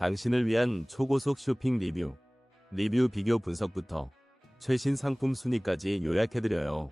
당신을 위한 초고속 쇼핑 리뷰. 리뷰 비교 분석부터 최신 상품 순위까지 요약해드려요.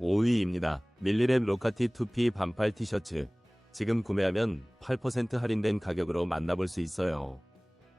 5위입니다. 밀리랩 로카티 2P 반팔 티셔츠. 지금 구매하면 8% 할인된 가격으로 만나볼 수 있어요.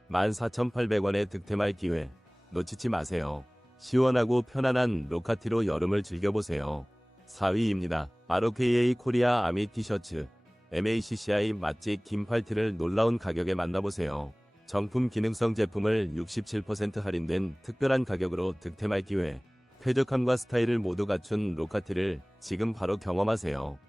14,800원의 득템할 기회. 놓치지 마세요. 시원하고 편안한 로카티로 여름을 즐겨보세요. 4위입니다. ROKA 코리아 아미 티셔츠. MACCI 맛집 긴팔티를 놀라운 가격에 만나보세요. 정품 기능성 제품을 67% 할인된 특별한 가격으로 득템할 기회. 쾌적함과 스타일을 모두 갖춘 로카티를 지금 바로 경험하세요.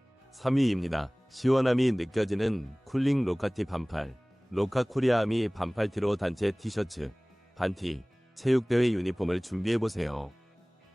3위입니다. 시원함이 느껴지는 쿨링 로카티 반팔. 로카 코리아함이 반팔티로 단체 티셔츠, 반티, 체육대회 유니폼을 준비해보세요.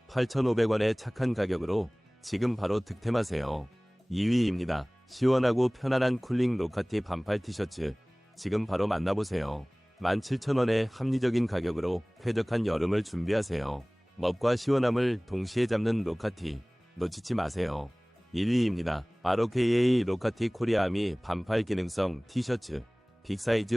8,500원의 착한 가격으로 지금 바로 득템하세요. 2위입니다. 시원하고 편안한 쿨링 로카티 반팔 티셔츠. 지금 바로 만나보세요. 17,000원의 합리적인 가격으로 쾌적한 여름을 준비하세요. 멋과 시원함을 동시에 잡는 로카티. 놓치지 마세요. 1위입니다. ROKA 로카티 코리아미 반팔 기능성 티셔츠. 빅사이즈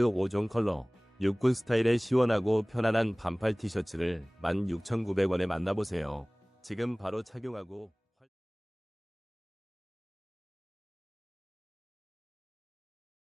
5종 컬러. 육군 스타일의 시원하고 편안한 반팔 티셔츠를 16,900원에 만나보세요. 지금 바로 착용하고